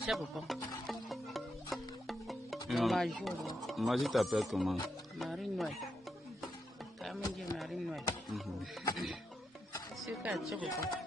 Você papa. Mas está perto, mano. Marinho. Tá me dizendo marinho é. Você está perto, papa.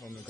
Vamos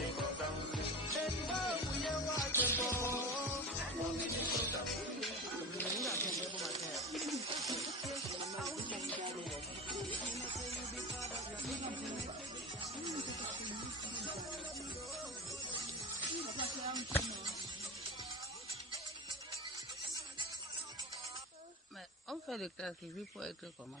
Sacrifice pour être comment?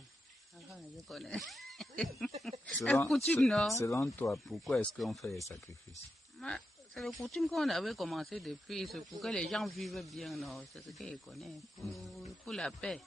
Enfin, je connais. Selon, coutume, non? selon toi, pourquoi est-ce qu'on fait les sacrifices? C'est le coutume qu'on avait commencé depuis, c'est pour que les gens vivent bien, non? C'est ce que je connais. Pour, pour la paix.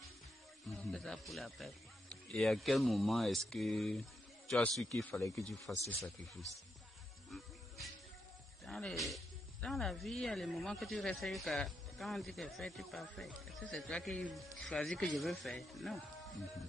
C'est ça pour la paix. Et à quel moment est-ce que tu as su qu'il fallait que tu fasses ces sacrifices? Dans, les- dans la vie, il y a les moments que tu restes jusqu'à quand on dit que fais, tu pas fait. Est-ce que c'est toi qui choisis que je veux faire? Non.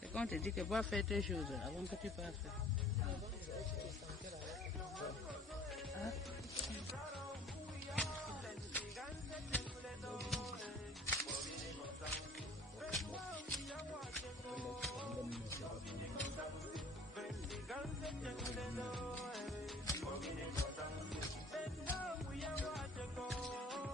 C'est quand on te dit que va faire telle chose avant que tu passes.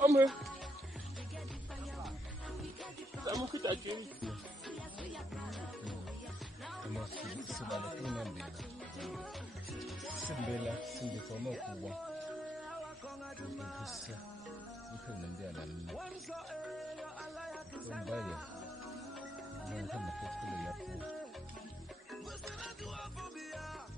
Ama. Kamu kita ke yi.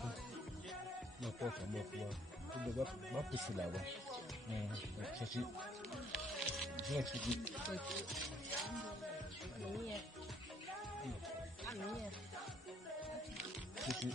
Kan na kuwa kama kuwa tunda ba ku sila ba na kashi zuwa ciki ciki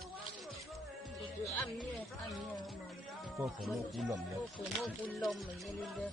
kuwa kama kulom ya kuwa kulom ya linde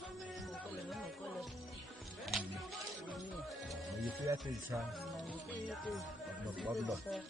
Mai yi fiye ta isa, babban babban.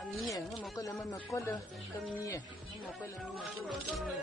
Amie, mama kola mama kola kamie. Mama kola mama kola kamie.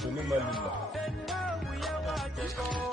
Tonimalula. No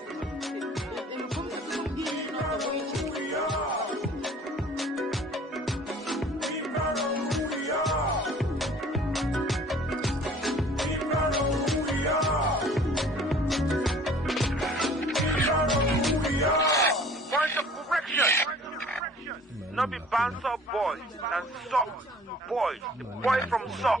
and sock boy. The boy from sock.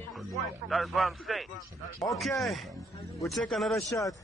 That's what I'm saying. Okay, we'll take another shot.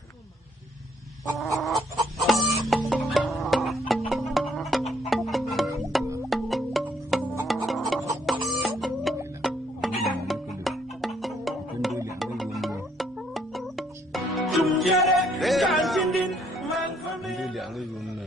Ndili anga yum na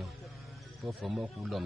ko fama ku lam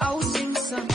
I'll sing some.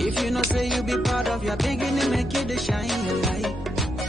If you know say you be part of your beginning, make it shine your light.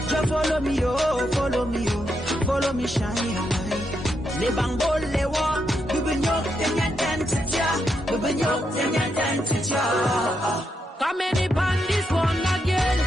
Just follow me, oh, follow me, oh, follow me, shine your light. Le wa, Come pan this one again.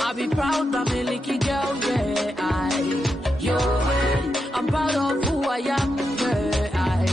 I be proud, I'm licky girl, yeah. I, yo, yeah. I'm proud of who I am, yeah. I,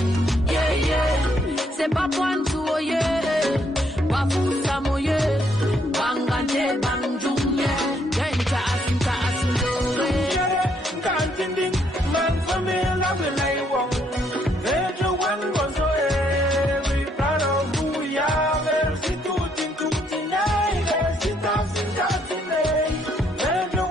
yeah, yeah. C'est pas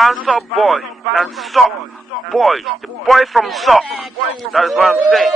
Bounce up, Boy and Sock Boy, the boy from Sock. That is what I'm saying.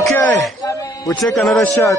Okay, we'll take another shot.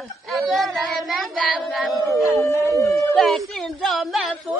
人们感恩，在心中满腹。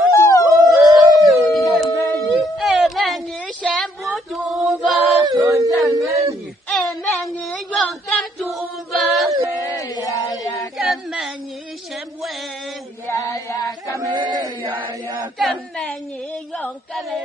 kale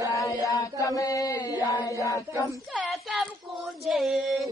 yaya kame yaya kam kakam kunje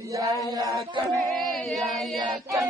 yaya kame yaya kam